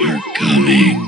You're coming.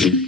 mm-hmm.